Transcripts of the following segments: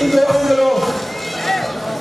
Ingo Angelo,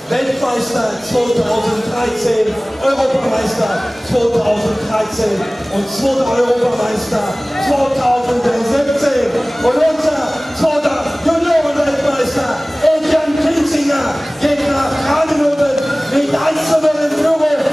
Weltmeister 2013, Europameister 2013 und zweiter Europameister 2017 und unser zweiter Juniorenweltmeister Adrian Kinzinger geht nach Minuten mit 1 zu 0 in Führung.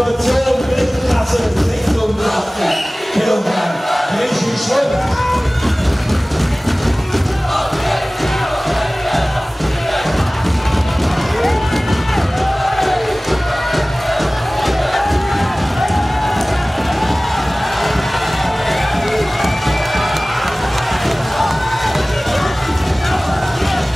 Überzeugung, dass er nicht so macht. Kill him, make you sweat.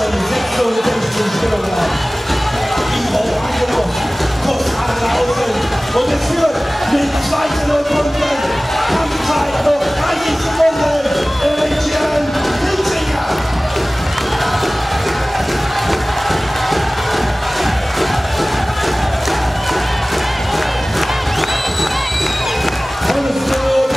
Und es führt mit 2 zu 0 Punkten.